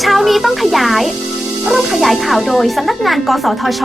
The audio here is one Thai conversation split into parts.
เช้านี้ต้องขยาย ร่วมขยายข่าวโดยสำนักงาน กสทช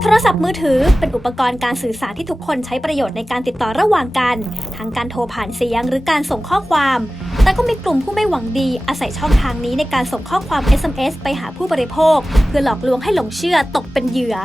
โทรศัพท์มือถือเป็นอุปกรณ์การสื่อสารที่ทุกคนใช้ประโยชน์ในการติดต่อระหว่างกัน ทั้งการโทรผ่านเสียงหรือการส่งข้อความ แต่ก็มีกลุ่มผู้ไม่หวังดี อาศัยช่องทางนี้ในการส่งข้อความ SMS ไปหาผู้บริโภค เพื่อหลอกลวงให้หลงเชื่อตกเป็นเหยื่อ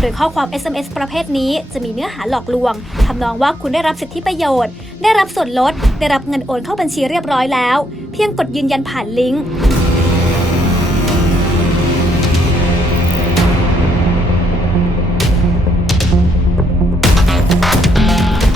โดยข้อความ SMS ประเภทนี้จะมีเนื้อหาหลอกลวงทำนองว่าคุณได้รับสิทธิประโยชน์ ได้รับส่วนลด ได้รับเงินโอนเข้าบัญชีเรียบร้อยแล้ว เพียงกดยืนยันผ่านลิงก์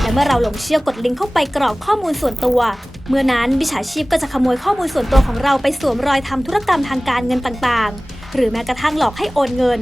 และเมื่อเราหลงเชื่อกดลิงก์เข้าไปกรอกข้อมูลส่วนตัว เมื่อนั้นมิจฉาชีพก็จะขโมยข้อมูลส่วนตัวของเราไปสวมรอยทำธุรกรรมทางการเงินต่างๆ หรือแม้กระทั่งหลอกให้โอนเงิน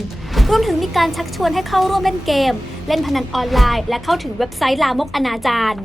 รวมถึงมีการชักชวนให้เข้าร่วมเล่นเกม เล่นพนันออนไลน์ และเข้าถึงเว็บไซต์ลามกอนาจาร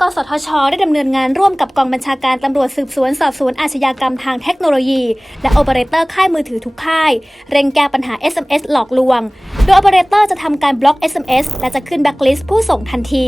กสทช ได้ดำเนินงานร่วมกับกองบัญชาการตำรวจสืบสวนสอบสวนอาชญากรรมทางเทคโนโลยี และโอเปอเรเตอร์ค่ายมือถือทุกค่าย เร่งแก้ปัญหา SMS หลอกลวง โดยโอเปอเรเตอร์จะทำการบล็อก SMS และจะขึ้นแบ็คลิสต์ผู้ส่งทันที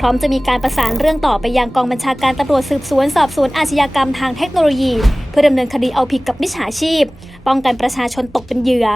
พร้อมจะมีการประสานเรื่องต่อไปยังกองบัญชาการตำรวจสืบสวนสอบสวนอาชญากรรมทางเทคโนโลยี เพื่อดำเนินคดีเอาผิดกับมิจฉาชีพ ป้องกันประชาชนตกเป็นเหยื่อ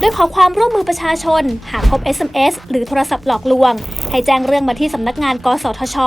โดยขอความร่วมมือประชาชน หากพบ SMS หรือโทรศัพท์หลอกลวง ให้แจ้งเรื่องมาที่สำนักงาน กสทช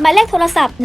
หมายเลขโทรศัพท์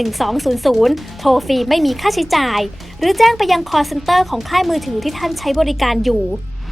1200 โทรฟรีไม่มีค่าใช้จ่าย หรือแจ้งไปยังคอร์เซ็นเตอร์ของค่ายมือถือที่ท่านใช้บริการอยู่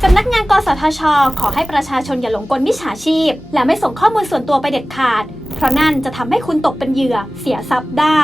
สำนักงานกสทช ขอให้ประชาชนอย่าหลงกลมิจฉาชีพ และไม่ส่งข้อมูลส่วนตัวไปเด็ดขาด เพราะนั่นจะทำให้คุณตกเป็นเหยื่อเสียทรัพย์ได้